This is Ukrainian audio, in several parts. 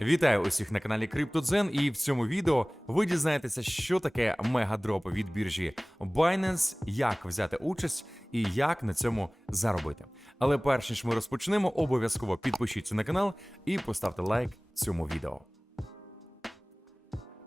Вітаю усіх на каналі CryptoZen і в цьому відео ви дізнаєтеся, що таке мегадроп від біржі Binance, як взяти участь і як на цьому заробити. Але перш ніж ми розпочнемо, обов'язково підпишіться на канал і поставте лайк цьому відео.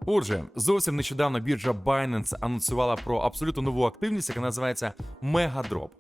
Отже, зовсім нещодавно біржа Binance анонсувала про абсолютно нову активність, яка називається Мегадроп.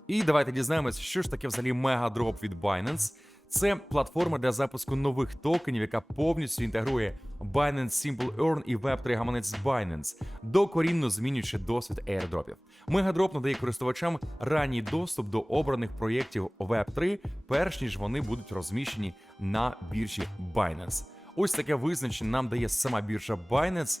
І давайте дізнаємось, що ж таке взагалі мегадроп від Binance. Це платформа для запуску нових токенів, яка повністю інтегрує Binance Simple Earn і Web3 гаманець Binance, докорінно змінюючи досвід airdropів. Мегадроп надає користувачам ранній доступ до обраних проєктів Web3, перш ніж вони будуть розміщені на біржі Binance. Ось таке визначення нам дає сама біржа Binance.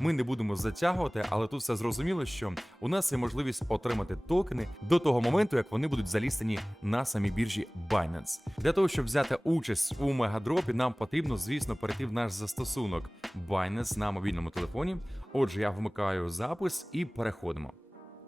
Ми не будемо затягувати, але тут все зрозуміло, що у нас є можливість отримати токени до того моменту, як вони будуть залістені на самій біржі Binance. Для того, щоб взяти участь у мегадропі, нам потрібно, звісно, перейти в наш застосунок Binance на мобільному телефоні. Отже, я вмикаю запис і переходимо.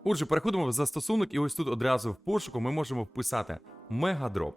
Отже, переходимо в застосунок, і ось тут одразу в пошуку ми можемо вписати мегадроп.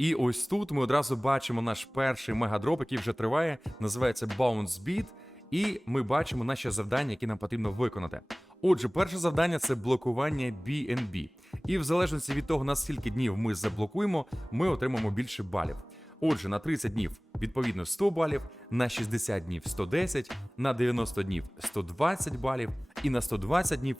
І ось тут ми одразу бачимо наш перший мегадроп, який вже триває, називається Bounce Beat, і ми бачимо наші завдання, які нам потрібно виконати. Отже, перше завдання це блокування BNB. І в залежності від того, на скільки днів ми заблокуємо, ми отримаємо більше балів. Отже, на 30 днів відповідно 100 балів, на 60 днів 110, на 90 днів 120 балів і на 120 днів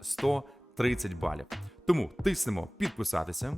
130 балів. Тому тиснемо підписатися.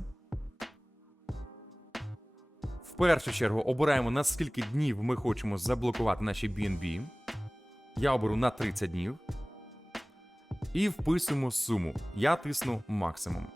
Першу чергу обираємо на скільки днів ми хочемо заблокувати наші BNB. Я оберу на 30 днів. І вписуємо суму. Я тисну максимум.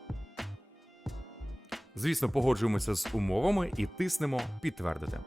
Звісно, погоджуємося з умовами і тиснемо підтвердити.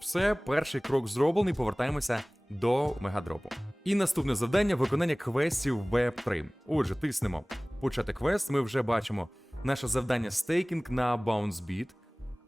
Все, перший крок зроблений, повертаємося до мегадропу. І наступне завдання виконання квестів Web3. Отже, тиснемо почати квест. Ми вже бачимо наше завдання стейкінг на BounceBeat.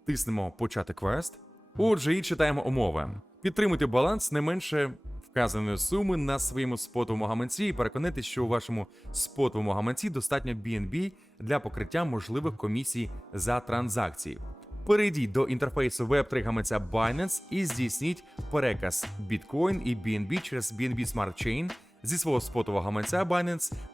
Тиснемо почати квест. Отже, і читаємо умови. Підтримуйте баланс не менше вказаної суми на своєму спотовому гаманці і переконайтеся, що у вашому спотовому гаманці достатньо BNB для покриття можливих комісій за транзакції. Перейдіть до інтерфейсу Web3 гаманця Binance і здійсніть переказ Bitcoin і BNB через BNB Smart Chain зі свого спотового гаманця Binance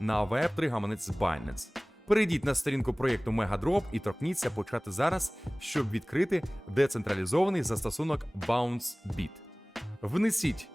на Web3 гаманець Binance. Перейдіть на сторінку проєкту Megadrop і торкніться почати зараз, щоб відкрити децентралізований застосунок BounceBeat. Внесіть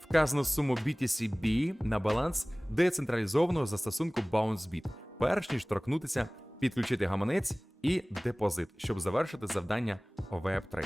вказану суму BTC-B на баланс децентралізованого застосунку BounceBeat, перш ніж торкнутися, підключити гаманець і депозит, щоб завершити завдання Web3.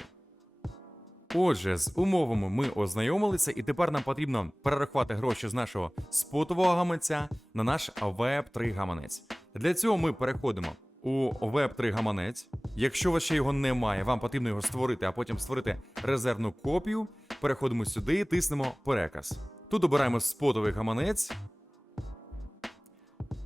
Отже, з умовами ми ознайомилися, і тепер нам потрібно перерахувати гроші з нашого спотового гаманця на наш Web3 гаманець. Для цього ми переходимо у Web3 гаманець. Якщо у вас ще його немає, вам потрібно його створити, а потім створити резервну копію. Переходимо сюди, і тиснемо переказ. Тут обираємо спотовий гаманець.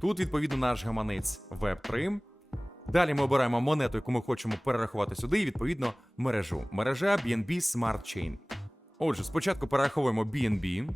Тут, відповідно, наш гаманець Web3. Далі ми обираємо монету, яку ми хочемо перерахувати сюди, і відповідно мережу. Мережа BNB Smart Chain. Отже, спочатку перераховуємо BNB,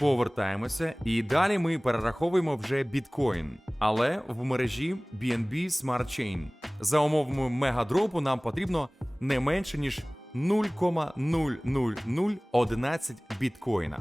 повертаємося, і далі ми перераховуємо вже біткоін, але в мережі BNB Smart Chain. За умовами мегадропу нам потрібно не менше ніж 0,00011 біткоїна.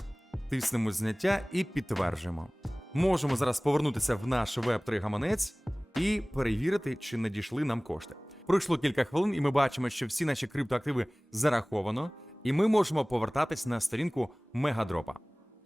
Тиснемо зняття і підтверджуємо. Можемо зараз повернутися в наш Web3 гаманець і перевірити, чи надійшли нам кошти. Пройшло кілька хвилин, і ми бачимо, що всі наші криптоактиви зараховано, і ми можемо повертатись на сторінку Мегадропа.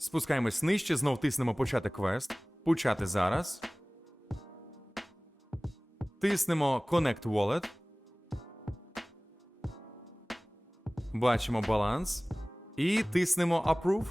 Спускаємось нижче, знов тиснемо почати квест. Почати зараз. Тиснемо Connect Wallet. Бачимо баланс. І тиснемо Approve.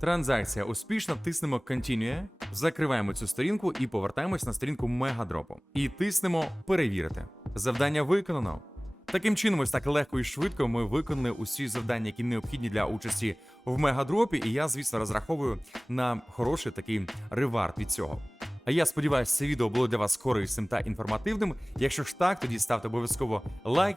Транзакція успішна, тиснемо Continue, закриваємо цю сторінку і повертаємось на сторінку мегадропу. І тиснемо Перевірити. Завдання виконано. Таким чином, ось так легко і швидко ми виконали усі завдання, які необхідні для участі в мегадропі, і я, звісно, розраховую на хороший такий ревард від цього. А я сподіваюся, це відео було для вас корисним та інформативним. Якщо ж так, тоді ставте обов'язково лайк,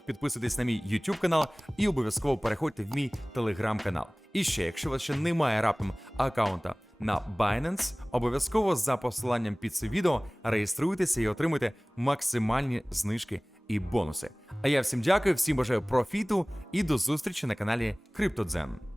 підписуйтесь на мій YouTube канал і обов'язково переходьте в мій телеграм канал. І ще, якщо у вас ще немає раптом аккаунта на Binance. Обов'язково за посиланням під це відео реєструйтеся і отримуйте максимальні знижки і бонуси. А я всім дякую, всім бажаю профіту і до зустрічі на каналі CryptoZen.